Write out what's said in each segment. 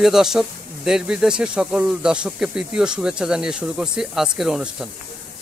প্রিয় দর্শক, দেশ বিদেশের সকল দর্শককে প্রীতি ও শুভেচ্ছা জানিয়ে শুরু করছি আজকের অনুষ্ঠান।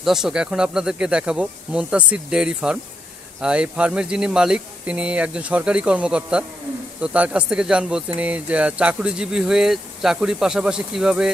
দর্শক, এখন আপনাদেরকে দেখাবো মুন্তাসির ডেয়ারি ফার্ম। এই ফার্মের যিনি মালিক, তিনি একজন সরকারি কর্মকর্তা। তো তার কাছ থেকে জানব তিনি চাকুরিজীবী হয়ে চাকুরির পাশাপাশি কীভাবে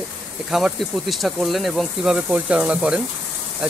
খামারটি প্রতিষ্ঠা করলেন এবং কীভাবে পরিচালনা করেন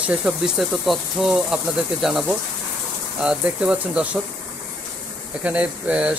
সেসব বিস্তারিত তথ্য আপনাদেরকে জানাব। দেখতে পাচ্ছেন দর্শক, এখানে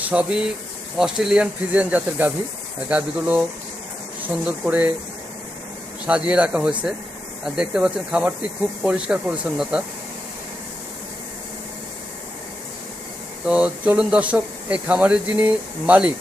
সবই অস্ট্রেলিয়ান ফ্রিজিয়ান জাতের গাভী। গাভীগুলো সুন্দর করে সাজিয়ে রাখা হয়েছে। আর দেখতে পাচ্ছেন খামারটি খুব পরিষ্কার পরিচ্ছন্নতা। তো চলুন দর্শক এই খামারের যিনি মালিক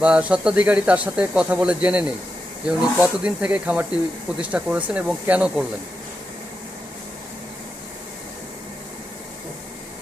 বা স্বত্বাধিকারী তার সাথে কথা বলে জেনে নেই যে উনি কতদিন থেকে খামারটি প্রতিষ্ঠা করেছেন এবং কেন করলেন।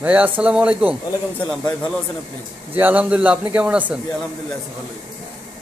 ভাইয়া আসসালামু আলাইকুম। ওয়ালাইকুম সালাম। ভাই ভালো আছেন আপনি? জি আলহামদুলিল্লাহ। আপনি কেমন আছেন? জি আলহামদুলিল্লাহ আছি ভালোই।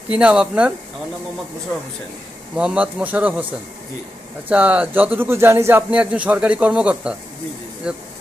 কি নাম আপনার? আমার নাম মোহাম্মদ মুশারফ হোসেন। মোহাম্মদ মোশাররফ হোসেন। জি। আচ্ছা যতটুকু জানি যে আপনি একজন সরকারি কর্মকর্তা। জি জি।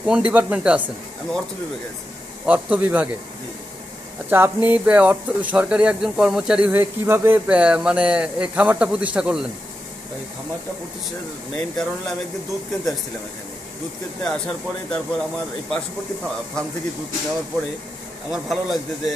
কোন ডিপার্টমেন্টে আছেন? আমি অর্থ বিভাগে আছি। অর্থ বিভাগে। জি। আচ্ছা আপনি অর্থ সরকারি একজন কর্মচারী হয়ে কীভাবে মানে এই খামারটা প্রতিষ্ঠা করলেন? ভাই খামারটা প্রতিষ্ঠার মেইন কারণ হলো আমি একদিন দুধ কিনতে আসছিলাম এখানে। দুধ কিনতে আসার পরে তারপর আমার এই পার্শ্ববর্তী ফার্ম থেকে দুধ নেওয়ার পরে আমার ভালো লাগছে যে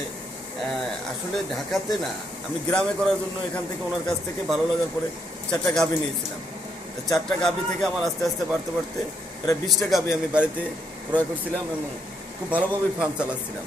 আসলে ঢাকাতে না, আমি গ্রামে করার জন্য এখান থেকে ওনার কাছ থেকে ভালো লাগার পরে চারটা গাভি নিয়েছিলাম। চারটা গাভি থেকে আমার আস্তে আস্তে বাড়তে বাড়তে প্রায় বিশটা গাভি আমি বাড়িতে ক্রয় করছিলাম এবং খুব ভালোভাবে ফার্ম চালাচ্ছিলাম।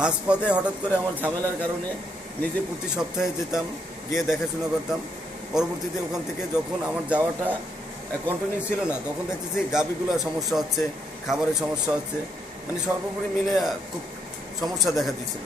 মাঝপথে হঠাৎ করে আমার ঝামেলার কারণে নিজে প্রতি সপ্তাহে যেতাম, গিয়ে দেখাশোনা করতাম। পরবর্তীতে ওখান থেকে যখন আমার যাওয়াটা কন্টিনিউ ছিল না, তখন দেখতেছি গাবিগুলোর সমস্যা হচ্ছে, খাবারের সমস্যা হচ্ছে মানে সর্বোপরি মিলে খুব সমস্যা দেখা দিয়েছিল।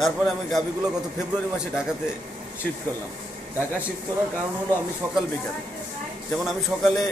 তারপরে আমি গাবিগুলো গত ফেব্রুয়ারি মাসে ঢাকাতে শিফট করলাম। ঢাকা শিফট করার কারণ হলো আমি সকাল বিকাল। যেমন আমি সকালে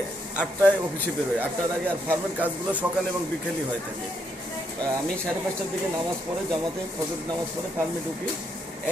আটটায় অফিসে বেরোই। আটটার আগে আর ফার্মের কাজগুলো সকালে এবং বিকেলই হয়ে থাকে। আমি সাড়ে পাঁচটার দিকে নামাজ পড়ে জামাতে ফজর নামাজ পড়ে ফার্মে ঢুকি।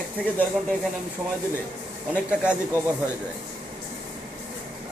এক থেকে দেড় ঘণ্টা এখানে আমি সময় দিলে অনেকটা কাজই কভার হয়ে যায়।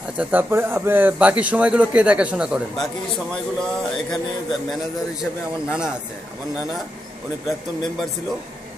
আচ্ছা তারপরে আপনি বাকি সময়গুলো কে দেখাশোনা করেন? বাকি সময়গুলো এখানে ম্যানেজার হিসেবে আমার নানা আছে। আমার নানা উনি প্রাক্তন মেম্বার ছিল।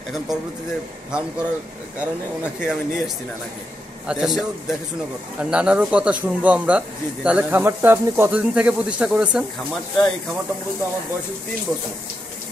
এখন পরবর্তীতে ফার্ম করার কারণে ওনাকে আমি নিয়ে এসেছি নানাকে। আচ্ছা। দেখাশোনা করতো আর নানারও কথা শুনব আমরা। তাহলে খামারটা আপনি কতদিন থেকে প্রতিষ্ঠা করেছেন? খামারটা এই খামারটা মূলত আমার বয়স তিন বছর।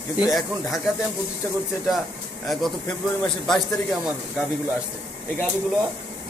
কিন্তু এখন ঢাকাতে আমি প্রতিষ্ঠা করছি এটা গত ফেব্রুয়ারি মাসের বাইশ তারিখে আমার গাভিগুলো আসছে। এই গাভিগুলো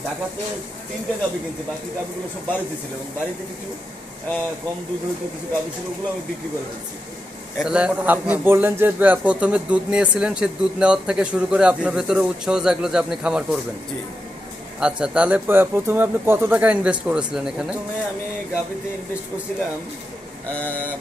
ঢাকাতে তিনটা গাভি কিনছে বাকি গাভিগুলো সব বাড়িতে ছিল এবং বাড়িতে কিছু কম দুধ হইতো কিছু গাভি ছিল ওগুলো আমি বিক্রি করে দিচ্ছি। তাহলে আপনি বললেন যে প্রথমে দুধ নিয়েছিলেন সেই দুধ নেওয়ার থেকে শুরু করে আপনার ভেতরে উৎসাহ জাগলো যে আপনি খামার করবেন। আচ্ছা তাহলে প্রথমে আপনি কত টাকা ইনভেস্ট করেছিলেন এখানে? প্রথমে আমি গাভিতে ইনভেস্ট করছিলাম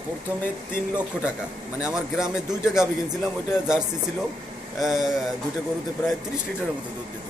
প্রথমে তিন লক্ষ টাকা। মানে আমার গ্রামে দুইটা গাভি কিনছিলাম ওইটা জার্সি ছিল দুটো গরুতে প্রায় তিরিশ লিটারের মতো দুধ দিত।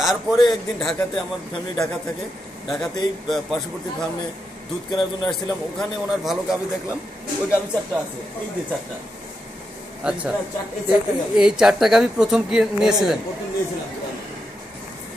তারপরে একদিন ঢাকাতে আমার ফ্যামিলি ঢাকা থাকে ঢাকাতেই পার্শ্ববর্তী ফার্মে দুধ কেনার জন্য আসছিলাম ওখানে ওনার ভালো গাভি দেখলাম ওই গাভি চারটা আছে এই যে চারটা। আচ্ছা। এই চারটা- গাভী। প্রথম কি নিয়েছিলেন? হ্যাঁ, প্রথম নিয়েছিলাম।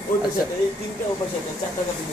ওই আচ্ছা। এই তিনটা ও চারটা গাভি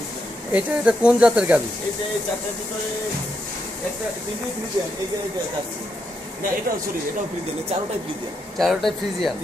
এটা এটা কোন জাতের গাভি? এই এই চারটার ভিতরে একটা ফ্রিজিয়ান এই যে এটা চাচ্ছি না এটাও সরি এটাও ফ্রিজিয়ান এই চারোটাই ফ্রিজিয়ান। চারোটাই ফ্রিজিয়ান।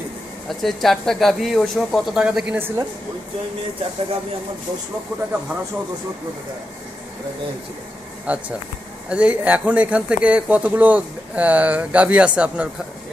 আচ্ছা এই চারটা গাভি ওই সময় কত টাকাতে কিনেছিলেন? পরিচয় নিয়ে চারটা গাভি আমার দশ লক্ষ টাকা ভাড়া সহ দশ লক্ষ টাকা। আচ্ছা। আচ্ছা এই এখন এখান থেকে কতগুলো গাভী আছে আপনার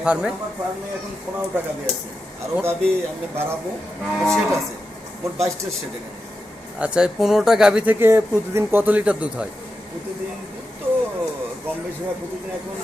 ফার্মে? ফার্মে এখন পনেরোটা গাভি আছে। আরও গাভি আমি বাড়াবো সেট আছে। মোট বাইশটার সেট এখানে। আচ্ছা এই পনেরোটা গাভি থেকে প্রতিদিন কত লিটার দুধ হয়? প্রতিদিন তো কম বেশি হয় প্রতিদিন এখন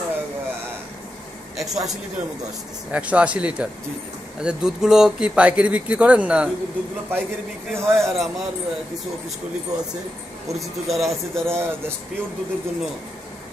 একশো আশি লিটারের মতো আসতেছে। একশো আশি লিটার। জি। আচ্ছা দুধগুলো কি পাইকারি বিক্রি করেন না? দুধগুলো পাইকারি বিক্রি হয় আর আমার কিছু অফিস কলিগও আছে পরিচিত যারা আছে যারা জাস্ট পিওর দুধের জন্য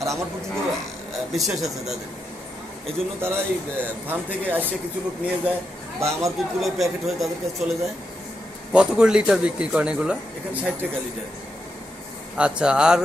আর আমার প্রতি তো, বিশ্বাস আছে তাদের। এই জন্য তারা এই ফার্ম থেকে আসে কিছু লোক নিয়ে যায় বা আমার দুধগুলো প্যাকেট হয়ে তাদের কাছে চলে যায়। কত করে লিটার বিক্রি করেন এগুলো? এখানে ষাট টাকা লিটার আচ্ছা আর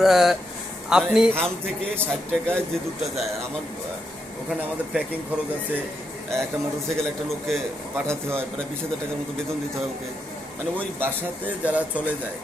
আপনি ফার্ম থেকে ষাট টাকায় যে দুধটা যায় আমার ওখানে আমাদের প্যাকিং খরচ আছে একটা মোটরসাইকেল একটা লোককে পাঠাতে হয় প্রায় বিশ হাজার টাকার মতো বেতন দিতে হয় ওকে। মানে ওই বাসাতে যারা চলে যায়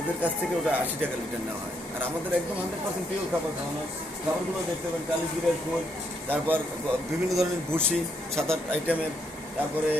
ওদের কাছ থেকে ওটা আশি টাকা লিটার নেওয়া হয়। আর আমাদের একদম হান্ড্রেড পার্সেন্ট পিওর খাবার খাওয়ানো হয় খাবারগুলো দেখতে পাবেন কালিজিরার খোল তারপর বিভিন্ন ধরনের ভুসি সাত আট আইটেমের তারপরে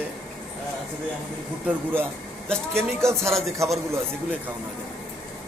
যে আমাদের ভুট্টার গুঁড়া জাস্ট কেমিক্যাল ছাড়া যে খাবারগুলো আছে এগুলোই খাওয়ানো হয়।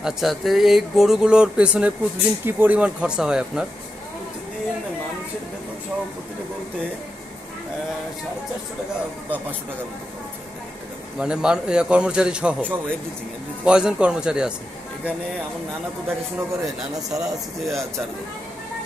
আচ্ছা তো এই গরুগুলোর পেছনে প্রতিদিন কি পরিমাণ খরচা হয় আপনার? প্রতিদিন মানুষের বেতন সহ প্রতিটা বলতে সাড়ে চারশো টাকা বা পাঁচশো টাকার মতো খরচ হয়। এক টাকা মতো। মানে কর্মচারী সহ? সব এভরিথিং এভরিথিং কয়জন কর্মচারী আছে? এখানে আমার নানা তো দেখাশোনা করে নানা ছাড়া আছে যে চারজন।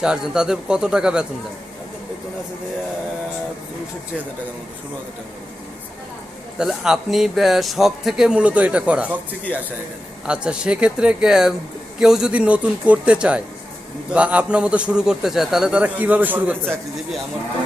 চারজন। তাদের কত টাকা বেতন দেয়? তাদের বেতন আছে যে চৌষট্টি হাজার টাকার মতো ষোলো হাজার টাকার তাহলে আপনি শখ থেকে মূলত এটা করা? সব থেকেই আসা এখানে। আচ্ছা সেক্ষেত্রে কেউ যদি নতুন করতে চায় বা আপনার মতো শুরু করতে চায় তাহলে তারা কীভাবে শুরু করতে চাকরিজীবী আমার তো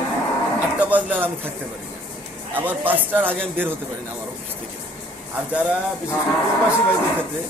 আটটা বাজলে আর আমি থাকতে পারি না। আবার পাঁচটার আগে আমি বের হতে পারি না আমার অফিস থেকে। আর যারা বিশেষ প্রবাসী ভাইদের ক্ষেত্রে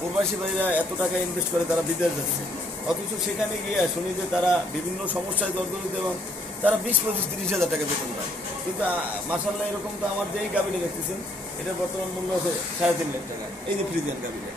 প্রবাসী ভাইরা এত টাকা ইনভেস্ট করে তারা বিদেশ যাচ্ছে। অথচ সেখানে গিয়ে শুনি যে তারা বিভিন্ন সমস্যায় জর্জরিত এবং তারা বিশ পঁচিশ তিরিশ হাজার টাকা বেতন পায়। কিন্তু মাসাল্লাহ এরকম তো আমার যেই গাবিটা দেখতেছেন এটার বর্তমান মূল্য আছে সাড়ে তিন লাখ টাকা। এই যে ফ্রিজিয়ান গাবিটা।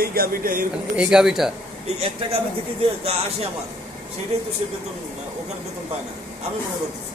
এই গাবিটা এরকম এই গাবিটা? এই একটা গাবি থেকে যে যা আসে আমার সেটাই তো সে বেতন ওখানে বেতন পায় না। আমি মনে করতেছি।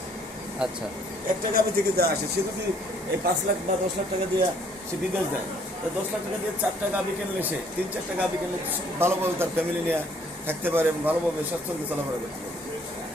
আচ্ছা। একটা গাবি থেকে যা আসে। সে যদি এই পাঁচ লাখ বা দশ লাখ টাকা দিয়ে সে বিদেশ যায় তা দশ লাখ টাকা দিয়ে চারটা গাবি কিনলে সে তিন চারটা গাবি কিনলে ভালোভাবে তার ফ্যামিলি নিয়ে থাকতে পারে এবং ভালোভাবে স্বাস্থ্যকে চলাফেরা করতে পারে?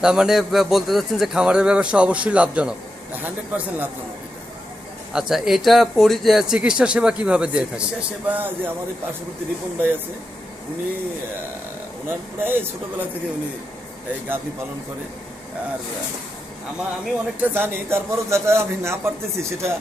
তার মানে বলতে চাচ্ছেন যে খামারের ব্যবসা অবশ্যই লাভজনক? হান্ড্রেড পার্সেন্ট লাভজনক আচ্ছা এটা চিকিৎসা সেবা কীভাবে দিয়ে থাকে চিকিৎসা সেবা যে আমার পার্শ্ববর্তী রিপন ভাই আছে উনি ওনার প্রায় ছোটবেলা থেকে উনি এই গাভী পালন করে। আর আমার আমি অনেকটা জানি তারপরও যেটা আমি না পারতেছি সেটা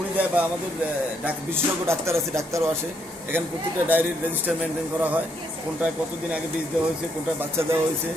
উনি দেয় বা আমাদের বিশেষজ্ঞ ডাক্তার আছে ডাক্তারও আসে। এখানে প্রত্যেকটা ডায়েরির রেজিস্টার মেনটেন করা হয়। কোনটায় কতদিন আগে বীজ দেওয়া হয়েছে কোনটায় বাচ্চা দেওয়া হয়েছে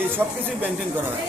এই সব কিছুই মেনটেন করা হয়।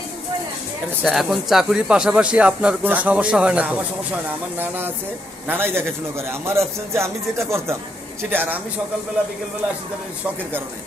আচ্ছা এখন চাকুরির পাশাপাশি আপনার কোনো সমস্যা হয় না আমার সমস্যা হয় না। আমার নানা আছে নানাই দেখাশোনা করে। আমার অ্যাবসেন্সে আমি যেটা করতাম সেটা আর আমি সকালবেলা বিকেলবেলা আসি তাদের শখের কারণে।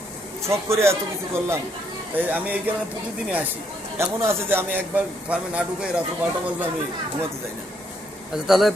শখ করে এত কিছু করলাম। তাই আমি এই কারণে প্রতিদিনই আসি। এমনও আছে যে আমি একবার ফার্মে না ঢুকে রাত্র বারোটা বাজলে আমি ঘুমাতে যাই না। আচ্ছা তাহলে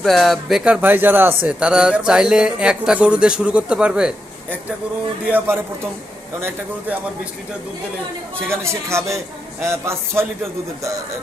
বেকার ভাই যারা আছে তারা চাইলে একটা গরু দিয়ে শুরু করতে পারবে? একটা গরু দিয়ে পারে প্রথম। কারণ একটা গরুতে আমার বিশ লিটার দুধ দিলে সেখানে সে খাবে পাঁচ ছয় লিটার দুধের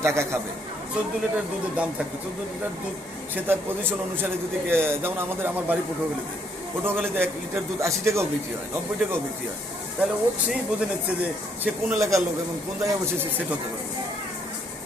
টাকা খাবে। চোদ্দ লিটার দুধের দাম থাকবে। চোদ্দ লিটার দুধ সে তার পজিশন অনুসারে যদি যেমন আমাদের আমার বাড়ি পটুয়াখালীতে। পটুয়াখালীতে এক লিটার দুধ আশি টাকাও বিক্রি হয় নব্বই টাকাও বিক্রি হয়। তাহলে ও সেই বুঝে নিচ্ছে যে সে কোন এলাকার লোক এবং কোন জায়গায় বসে সে সেট হতে পারবে।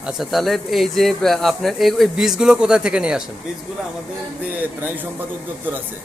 আচ্ছা তাহলে এই যে আপনার এই বীজগুলো কোথায় থেকে নিয়ে আসেন? বীজগুলো আমাদের যে প্রাণী সম্পদ অধিদপ্তর আছে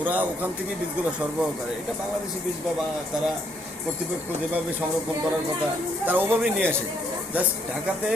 ওরা ওখান থেকে বীজগুলো সরবরাহ করে। এটা বাংলাদেশি বীজ বা তারা কর্তৃপক্ষ যেভাবে সংরক্ষণ করার কথা তারা ওভাবেই নিয়ে আসে। জাস্ট ঢাকাতে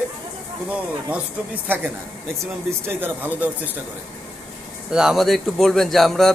কোনো নষ্ট বীজ থাকে না ম্যাক্সিমাম বীজটাই তারা ভালো দেওয়ার চেষ্টা করে। আমাদের একটু বলবেন যে আমরা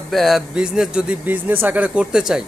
বিজনেস যদি বিজনেস আকারে করতে চাই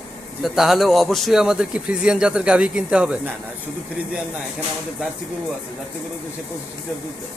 তাহলে অবশ্যই আমাদের কি ফ্রিজিয়ান জাতের গাভী কিনতে হবে? না না, শুধু ফ্রিজিয়ান না, এখানে আমাদের জার্সি গরু আছে। জার্সি গরু যে সে পঁচিশ লিটার দুধ দেয়।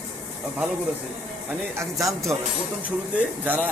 ভালো করেছে। মানে আগে জানতে হবে, প্রথম শুরুতে যারা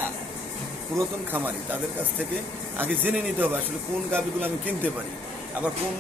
পুরাতন খামারি, তাদের কাছ থেকে আগে জেনে নিতে হবে আসলে কোন গাভিগুলো আমি কিনতে পারি। আবার কোন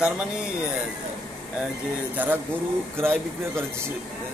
তার মানে যে যারা গরু ক্রয় বিক্রয় করেছে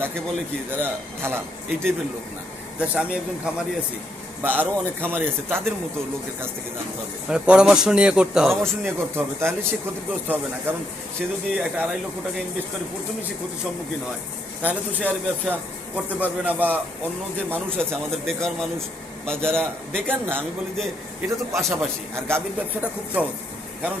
যাকে বলে কি, যারা থালা এই টাইপের লোক না। জাস্ট আমি একজন খামারি আছি। বা আরও অনেক খামারি আছে তাদের মতো লোকের কাছ থেকে জানতে হবে। মানে পরামর্শ নিয়ে করতে হবে। পরামর্শ নিয়ে করতে হবে তাহলে সে ক্ষতিগ্রস্ত হবে না। কারণ সে যদি একটা আড়াই লক্ষ টাকা ইনভেস্ট করে প্রথমেই সে ক্ষতির সম্মুখীন হয়। তাহলে তো সে আর ব্যবসা করতে পারবে না বা অন্য যে মানুষ আছে আমাদের বেকার মানুষ বা যারা বেকার না আমি বলি যে এটা তো পাশাপাশি। আর গাভীর ব্যবসাটা খুব সহজ। কারণ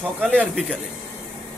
সকালে আর বিকালে।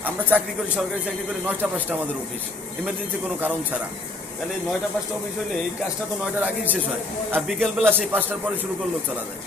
আমরা চাকরি করি সরকারি চাকরি করি নয়টা পাঁচটা আমাদের অফিস। ইমার্জেন্সি কোনো কারণ ছাড়া। তাহলে নয়টা পাঁচটা অফিস হলে এই কাজটা তো নয়টার আগেই শেষ হয়। আর বিকেলবেলা সেই পাঁচটার পরে শুরু করলেও চলা যায়।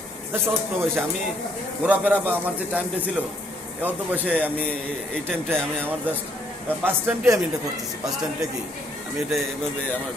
সহজ বয়সে আমি ঘোরাফেরা বা আমার যে টাইমটা ছিল অল্প বয়সে আমি এই টাইমটায় আমি আমার জাস্ট পাঁচ টাইমটাই আমি এটা করতেছি। পাঁচ টাইমটা কি? আমি এটা এভাবে আমার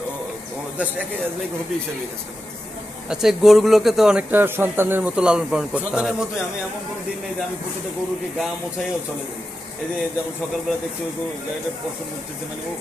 জাস্ট একে লাইক হবি হিসাবে এই কাজটা করতেছি। আচ্ছা এই গরুগুলোকে তো অনেকটা সন্তানের মতো লালন পালন করতে সন্তানের মতোই। আমি এমন কোনো দিন নেই যে আমি প্রতিটা গরুকে গা মোছাইও চলে যাই। এই যে যেমন সকালবেলা দেখছি ওই গরু গাড়িটা পছন্দ করতেছে মানে ও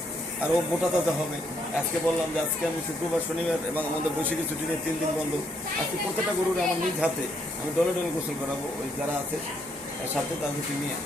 আর ও মোটা তাজা হবে। আজকে বললাম যে আজকে আমি শুক্রবার শনিবার এবং আমাদের বৈশাখী ছুটি নিয়ে তিন দিন বন্ধ। আজকে প্রত্যেকটা গরুর আমার নিজ হাতে আমি ডলে ডলে গোসল করাবো। ওই যারা আছে সাথে তাদেরকে নিয়ে।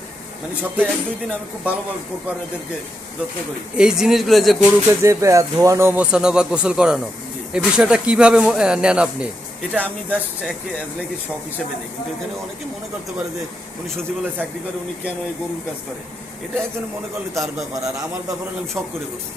মানে সপ্তাহে এক দুই দিন আমি খুব ভালোভাবে কোরপার এদেরকে যত্ন করি। এই জিনিসগুলো যে গরুকে যে ধোয়ানো মোছানো বা গোসল করানো এই বিষয়টা কীভাবে নেন আপনি? এটা আমি জাস্ট একে শখ হিসেবে নেই। কিন্তু এখানে অনেকে মনে করতে পারে যে উনি সচিবালয়ে চাকরি করে উনি কেন এই গরুর কাজ করে? এটা একজন মনে করলে তার ব্যাপার আর আমার ব্যাপার হলে আমি শখ করে করছি।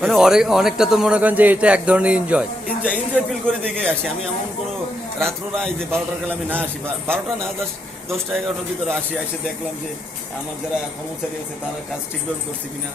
মানে অনেক- অনেকটা তো মনে করেন যে এটা এক ধরনের এনজয় এনজয় এনজয় ফিল করে দেখে আসি। আমি এমন কোনো রাত্র না এই যে বারোটার কালে আমি না আসি। বারোটা না দশ দশটা এগারোটার ভিতরে আসি এসে দেখলাম যে আমার যারা কর্মচারী আছে তারা কাজ ঠিকভাবে করছে কিনা।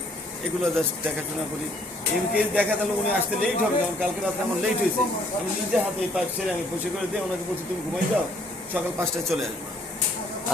এগুলো জাস্ট দেখাশোনা করি। ইন দেখা গেল উনি আসতে লেট হবে যেমন কালকে রাত্রে আমার লেট হয়েছে। আমি নিজে হাতে এই পাইপ ছেড়ে আমি পয়সা করে দিয়ে ওনাকে বলছি তুমি ঘুমাই যাও সকাল পাঁচটায় চলে আসব।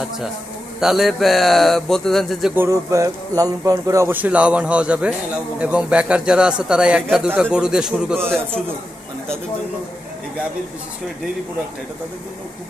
আচ্ছা। তাহলে বলতে চাচ্ছেন যে গরু লালন পালন করে অবশ্যই লাভবান হওয়া যাবে। হ্যাঁ, এবং বেকার যারা আছে তারা একটা দুটা গরু দিয়ে শুরু করতে সুযোগ। মানে তাদের জন্য এই গাভীর বিশেষ করে ডেইরি প্রোডাক্ট এটা তাদের জন্য খুব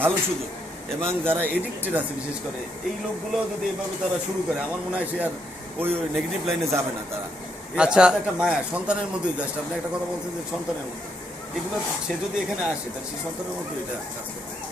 ভালো সুযোগ। এবং যারা এডিক্টেড আছে বিশেষ করে এই লোকগুলো যদি এভাবে তারা শুরু করে আমার মনে হয় সে আর ওই ওই নেগেটিভ লাইনে যাবে না তারা। আচ্ছা। একটা মায়া সন্তানের মধ্যেই জাস্ট আপনি একটা কথা বলছেন যে সন্তানের মধ্যে। এগুলো সে যদি এখানে আসে তাহলে সে সন্তানের মধ্যে এটা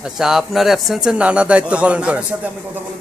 আচ্ছা আপনার অ্যাবসেন্সে নানা দায়িত্ব পালন করেন।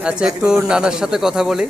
আচ্ছা একটু নানার সাথে কথা বলি।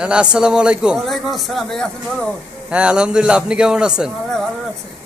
নানা আসসালামু আলাইকুম। ওয়ালাইকুম আসসালাম ভাই আছেন ভালো? হ্যাঁ আলহামদুলিল্লাহ আপনি কেমন আছেন?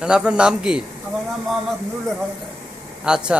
নানা আপনার নাম কি? আমার নাম মোহাম্মদ নুরুল হলদার। আচ্ছা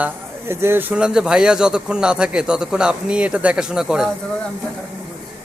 এই যে শুনলাম যে ভাইয়া যতক্ষণ না থাকে ততক্ষণ আপনি এটা দেখাশোনা করেন।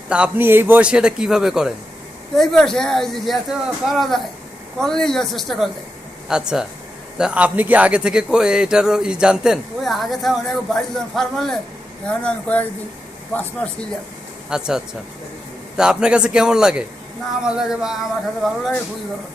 তা আপনি এই বয়সে এটা কীভাবে করেন? এই বয়সে এত পারা যায় করলেই যা চেষ্টা করলে। আচ্ছা। তা আপনি কি আগে থেকে কো- এটার ই জানতেন? ওই আগে থেকে অনেক বাড়ি যখন ফার্মালে এখন আমি কয়েকদিন পাঁচ মাস ছিলাম। আচ্ছা আচ্ছা। তা আপনার কাছে কেমন লাগে? না আমার লাগে আমার কাছে ভালো লাগে খুবই ভালো।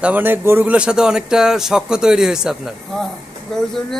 তার মানে গরুগুলোর সাথে অনেকটা সখ্য তৈরি হয়েছে আপনার? হ্যাঁ গরুর জন্য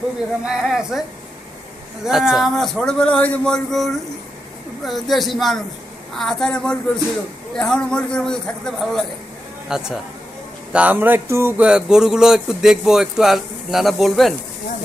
খুব এটা মায়া আছে। আচ্ছা। আমরা ছোটবেলা হয়তো ময়ূর গরু দেশি মানুষ। আতারে ময়ূর গরু ছিল এখনও ময়ূর গরুর মধ্যে থাকতে ভালো লাগে। আচ্ছা। তা আমরা একটু গরুগুলো একটু দেখব একটু আর নানা বলবেন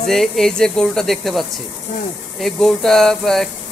যে এই যে গরুটা দেখতে পাচ্ছি। হ্যাঁ। এই গরুটা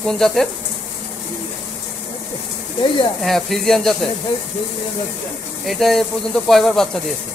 কোন জাতের? হ্যাঁ ফ্রিজিয়ান জাতের। এটা এ পর্যন্ত কয়বার বাচ্চা দিয়েছে?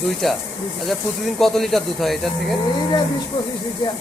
দুইটা। আচ্ছা প্রতিদিন কত লিটার দুধ হয় এটা থেকে? বিশ পঁচিশ লিটার।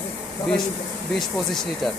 বিশ বিশ পঁচিশ লিটার।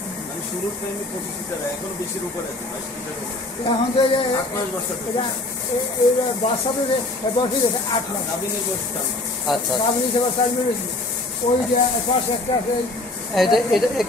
আচ্ছা।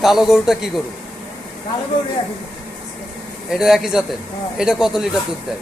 কালো গরুটা কি গরু? কালো গরু এটা একই জাতের? হ্যাঁ। এটা কত লিটার দুধ দেয়?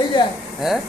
এই যে হ্যাঁ?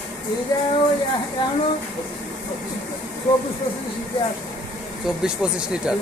চব্বিশ পঁচিশ লিটার।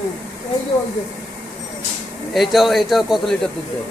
এইটাও এটাও কত লিটার দুধ দেয়।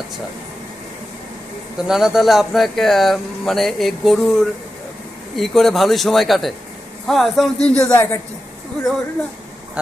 আচ্ছা। তো নানা তাহলে আপনাকে মানে এই গরুর ই করে ভালোই সময় কাটে? হ্যাঁ তখন তিনটে যায় কাটছে।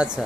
আচ্ছা।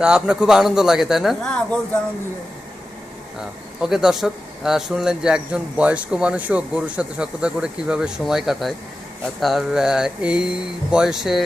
তা আপনার খুব আনন্দ লাগে তাই না? দিবে হ্যাঁ। ওকে দর্শক শুনলেন যে একজন বয়স্ক মানুষও গরুর সাথে সক্ষতা করে কীভাবে সময় কাটায়। তার এই বয়সে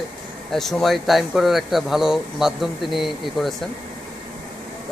সময় টাইম করার একটা ভালো মাধ্যম তিনি ই করেছেন।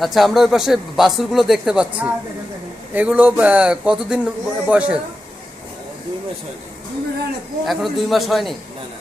আচ্ছা আমরা ওই পাশে বাছুরগুলো দেখতে পাচ্ছি। হ্যাঁ এগুলো কতদিন বয়সের? দুই দুই মিনিট না, পনেরো এখনও দুই মাস হয়নি? না না।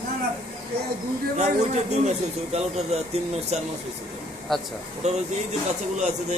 হয়েছে হয়েছে আচ্ছা। ওটা হচ্ছে এই যে বাচ্চাগুলো আছে যে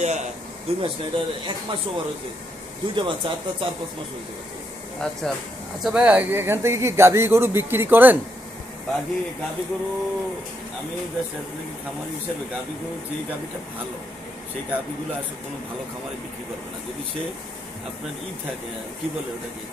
দুই মাস না এটা এক মাস ওভার হয়েছে। দুইটা বাচ্চা আটটা চার পাঁচ মাস হয়েছে আচ্ছা। আচ্ছা ভাই এখান থেকে কি গাভী গরু বিক্রি করেন? বাকি গাভী গরু আমি খামারি হিসেবে গাভী গরু যেই গাভীটা ভালো সেই গাভীগুলো আসলে কোনো ভালো খামারে বিক্রি করবে না। যদি সে আপনার ই থাকে কি বলে ওটাকে?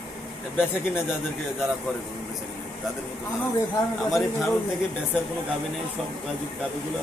বেচা কিনা যাদেরকে যারা করে গরু বেচা কিনা তাদের মতো আমার এই ফার্মে কিনা থেকে বেচার কোনো গাভী নেই সব গাভী- গাভীগুলো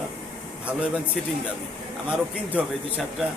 ভালো এবং সিটিং গাভী আমারও কিনতে হবে এই যে সারটা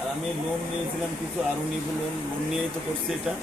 আর আমি লোন নিয়েছিলাম কিছু আরও নিব লোন লোন নিয়েই তো করছি এটা।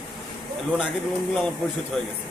লোন আগের লোনগুলো আমার পরিশোধ হয়ে গেছে।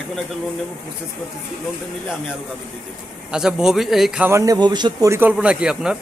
এখন একটা লোন নেব প্রসেস করতেছি। লোনটা নিলে আমি আরও গাভী দিতে আচ্ছা ভবি এই খামার নিয়ে ভবিষ্যৎ পরিকল্পনা কি আপনার?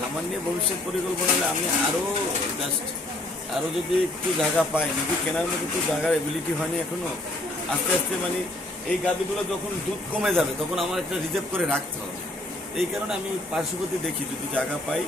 খামার নিয়ে ভবিষ্যৎ পরিকল্পনা হলে আমি আরও জাস্ট আরও যদি একটু জায়গা পাই যদি কেনার মতো একটু জায়গার এবিলিটি হয়নি এখনও আস্তে আস্তে মানে এই গাভিগুলো যখন দুধ কমে যাবে তখন আমার একটা রিজার্ভ করে রাখতে হবে। এই কারণে আমি পার্শ্ববর্তী দেখি যদি জায়গা পাই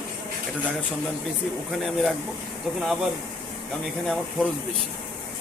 একটা জায়গার সন্ধান পেয়েছি ওখানে আমি রাখব তখন আবার কারণ এখানে আমার খরচ বেশি।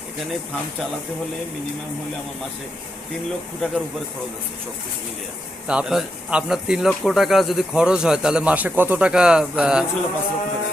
এখানে ফার্ম চালাতে হলে মিনিমাম হলে আমার মাসে তিন লক্ষ টাকার উপরে খরচ আছে সব কিছু মিলিয়ে। তা আপনার আপনার তিন লক্ষ টাকা যদি খরচ হয় তাহলে মাসে কত টাকা পাঁচ লক্ষ টাকা।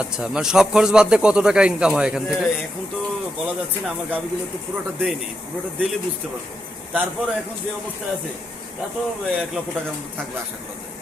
আচ্ছা মানে সব খরচ বাদ দিয়ে কত টাকা ইনকাম হয় এখান থেকে? এখন তো বলা যাচ্ছে না আমার গাভিগুলো তো পুরোটা দেয়নি পুরোটা দিলে বুঝতে পারব। তারপর এখন যে অবস্থায় আছে তা তো এক লক্ষ টাকার মতো থাকবে আশা করা যায়।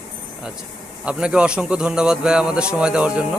আচ্ছা। আপনাকে অসংখ্য ধন্যবাদ ভাই আমাদের সময় দেওয়ার জন্য।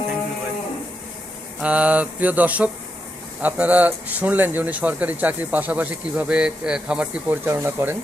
প্রিয় দর্শক আপনারা শুনলেন যে উনি সরকারি চাকরির পাশাপাশি কীভাবে খামারটি পরিচালনা করেন।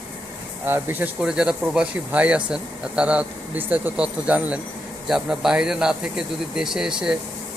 আর বিশেষ করে যারা প্রবাসী ভাই আছেন তারা বিস্তারিত তথ্য জানলেন যে আপনার বাইরে না থেকে যদি দেশে এসে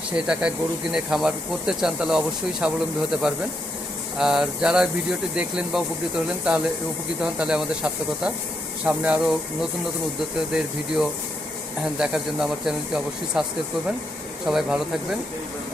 সেই টাকায় গরু কিনে খামার করতে চান তাহলে অবশ্যই স্বাবলম্বী হতে পারবেন। আর যারা ভিডিওটি দেখলেন বা উপকৃত হলেন তাহলে উপকৃত হন তাহলে আমাদের সার্থকতা। সামনে আরও নতুন নতুন উদ্যোক্তাদের ভিডিও দেখার জন্য আমার চ্যানেলটি অবশ্যই সাবস্ক্রাইব করবেন। সবাই ভালো থাকবেন।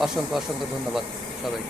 অসংখ্য অসংখ্য ধন্যবাদ সবাই